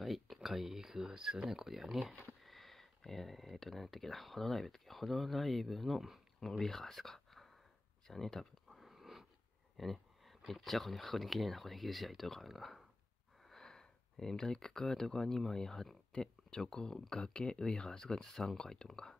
はい、開封するね、これはね。えー、っと、なんだっけな、ホロライブだっけ？ホロライブのウェハースか。じゃあね、多分。いやね、めっちゃこれ、ここに綺麗なこれ技術やりとるからな。えー、ダイクカードが2枚貼って、チョコがけウェハースが3個入っとんか。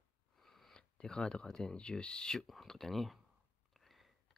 で、カードが全10種。とだね。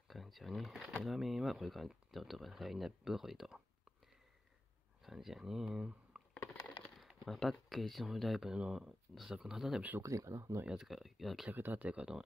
感じはね。裏面はこういう感じとか、ラインナップがこれと。感じやね。まあ、パッケージのライブの、作のライブ6年かなのやつが、キャラクターっていうかの、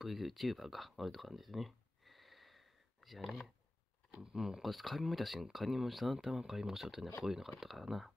VTuber があるとかですね。じゃあね、もう、これ、買い物たし、買い物した、たま買い物しようってね、こういうのがあったからな。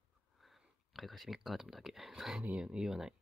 買い貸し3日ともだけ。それに言わない。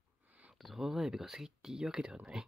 ホーライブが好きっていうわけではない。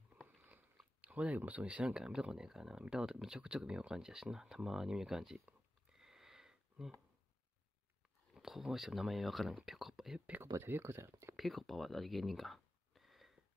ホーライブもそうに知らんから見たことないからな。見たこと、ちょくちょく見よう感じやしな。たまに見る感じ。ね。候補者の名前わからん。ペコパ、え、ペコパでペコだよ。ペコパは誰芸人か。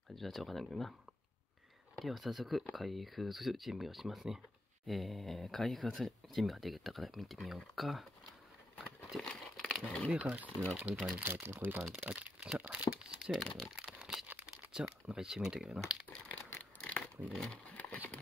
味はわからんけどな。では早速、開封する準備をしますね。えー、開封する準備ができたから見てみようか。で、上からこういう感じで入ってこういう感じ。あっちゃ、ちっちゃいな。ちっちゃ、なんか一面いたけどな。これで、ね、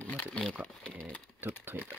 まず見ようか。えー、っと、これか。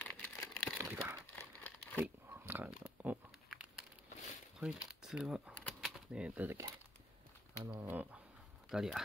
はい、カード。こいつは、ね誰だっけ？あのー、誰や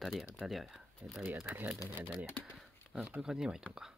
誰や誰や誰や誰や誰や誰やあ、こういう感じにはいとんか。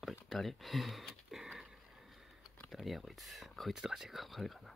あれ誰？誰やこいつ。こいつとかしてかわかるかな。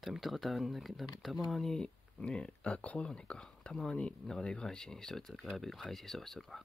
た見たことあるんだけど、たまに、ね、あ、こうよねか。たまに、なんかライブ配信しとるやつ、ライブ配信しとる人か。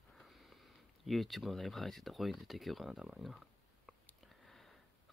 YouTube のライブ配信とこういうの出てきようかな、たまにな。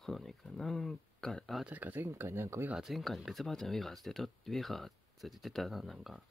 このね、なんか、あ、確か前回、なんかウェガー、前回別バージョンウェガーズでと、ウェガーズで出たな、なんか、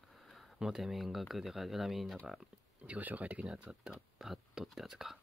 表面学で、裏面になんか、自己紹介的なやつだった、ハットってやつか。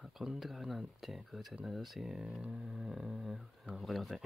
あ、こんななんて、偶然な女性、わかりません。す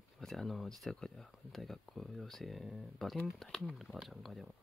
いません、あの、実はこれは、大学校女性、バレンタインのバージョンか、でも。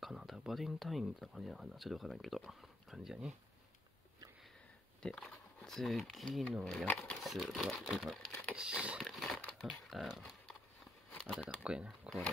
かな、だバレンタインって感じなのかな、ちょっとわからんけど、感じやね。で、次のやつは、これか。よし。あ、あ、あたた、これね。これ、はい。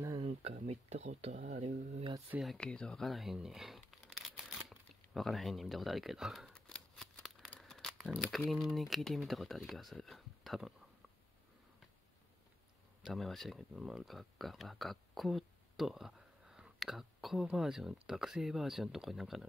なんか見たことあるやつやけど、わからへんね。わからへんね。見たことあるけど。なんか、筋肉で見たことある気がする。多分。名前は知らんけど、まあ、学学校とは、学校バージョン、学生バージョンとかなんかの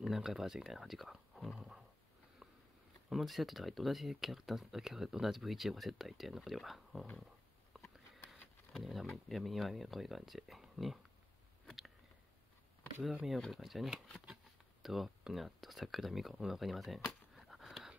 何回バージョンみたいな感じか。うん、同じセットで入って、同じキャラクター、同じ VTuber セット入ってるの、これは。うん。ね、ラミはこういう感じ。ね。裏面はこういう感じだね。ドアップの後、桜ミコ。わかりません。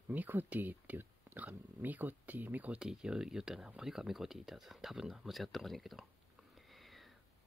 ミコティって言う、なんか、ミコティ、ミコティって言ったな。これか、ミコティってやつ。多分な、間違ったかもしれんけど。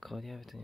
これは別に、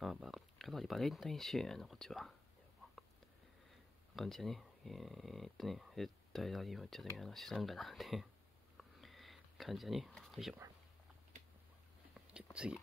あ、まあ、やっぱりバレンタイン週やな、こっちは。感じだね。えー、っとね、絶対何もちょっと話しなんかなって感じだね。よいしょ。次。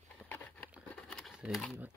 次は、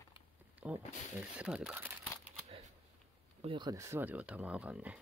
お、えー、スバルか。これわかんない。スバルはたまわかんね。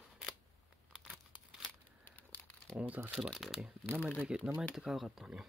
大沢スバルだね。名前だけ、名前とかわかったのね。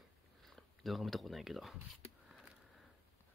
動画見たことないけど。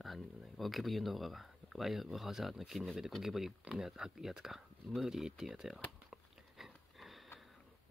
あのね、ゴキブリの動画が、ワイハザードの筋肉でゴキブリのやつやつか。無理っていうやつやろ。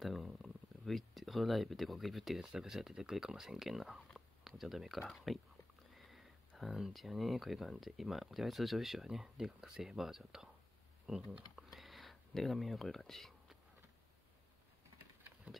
多分、V、ホロライブでゴキブリっていうやつだけされて出てくるかもしれんけんな。じゃあダメか。はい。感じやね。こういう感じ。今、これは通常一緒はね。で、学生バージョンと。うんうん。で、裏面はこういう感じ。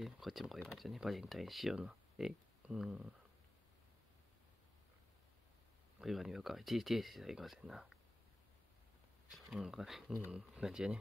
で、こっちもこういう感じだね。バレンタイン仕様の。え、うん。これはにわか、一時停止されませんな。うん、わかんないうん、感じやね。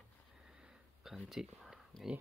感じ。何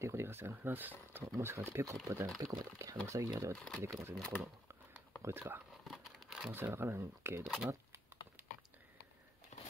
で、これがさ、ラスト、もしかしてペコパだ、ペコパだっけ？あの、最悪では出てきますよね、この、こいつが。まあ、それわからんけどな。あ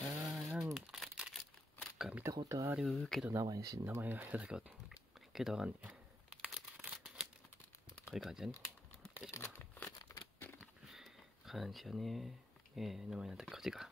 ー、なんか見たことあるけど、名前し、名前が下だけど、けどわかんねえ。こういう感じだね。よいしょ。感じよね。えー、名前なんだっけ、こっちか。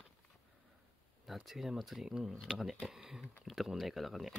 夏色祭り、うん、なんかね、行ったことないからかね。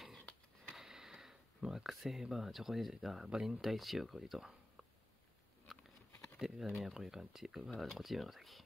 惑星バー、チョコレート、あ、バレンタイン仕様これと。で、ラーメンはこういう感じ。うわ、こっちが先。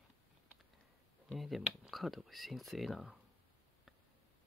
ね、でも、カード新鮮な。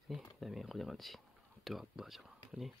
ね、ラーメンはこういう感じ。ドアバージョン。ね。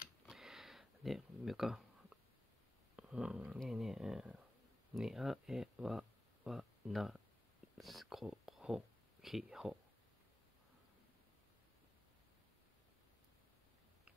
で、上か。うん、ねえねえ、ねあえわわなこほひほ。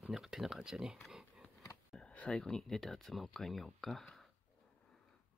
なんかてな感じだね。最後にレターツもう一回見ようか。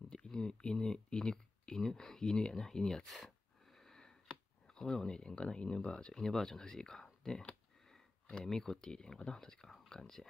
で犬、犬、犬、犬、犬やな、犬やつ。これをね、でんかな、犬バージョン、犬バージョンらしいか。で、えー、ミコティでんかな、確か、感じで。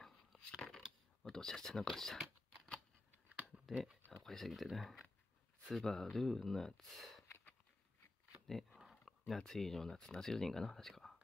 落としちゃった、なんかした。で、あ、これ過ぎてる。スバルナツ。で、夏色夏、夏色でいいんかな、確か。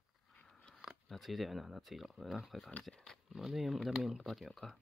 夏色だよな、夏色。な、こういう感じで。もうね、ラメンパーティーようか。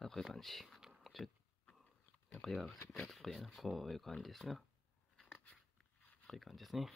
あ、こういう感じ。ちょこれが過ぎたとこやな。こういう感じですな。こういう感じですね。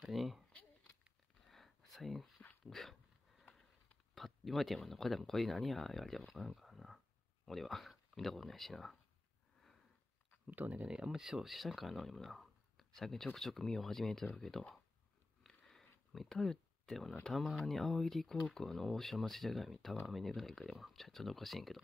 これね。さい、パッ、言われてもな、これでもこれ何や言われてもわからんからな。俺は。見たことないしな。とね、ね、あんまりそう、しないからな、俺もな。最近ちょくちょく見を始めてるけど、見たるってもな、たまに青入り高校の大城町じゃがいたまにぐらいかでも、ちょっとおかしいんけど。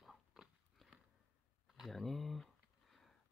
じゃあね、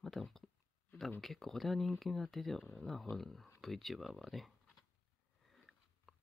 また、多分結構これは人気になってるよな、ほん VTuber はね。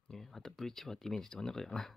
ね、あと VTuber ってイメージどんなかやな。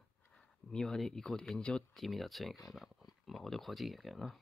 見割れイコール炎上って意味が強いんやけどな。まあ俺個人やけどな。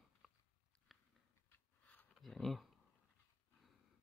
じゃあね。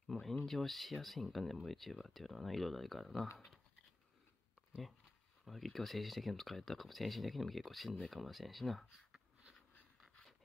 もう炎上しやすいんかね、VTuber っていうのはな、いろいろあるからな。まあ、結構精神的にも疲れたかも、精神的にも結構しんどいかもしれんしな。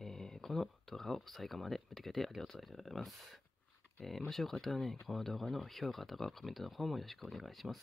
えー、この動画を最後まで見てくれてありがとうございます。えー、もしよかったらね、この動画の評価とかコメントの方もよろしくお願いします。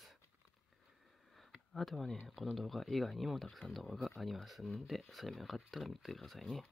あとはね、この動画以外にもたくさん動画がありますんで、それもよかったら見てくださいね。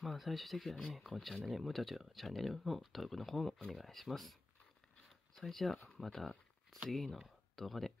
まあ、最終的にはね、このチャンネル、もちょっとチャンネルの登録の方もお願いします。それじゃあ、また次の動画で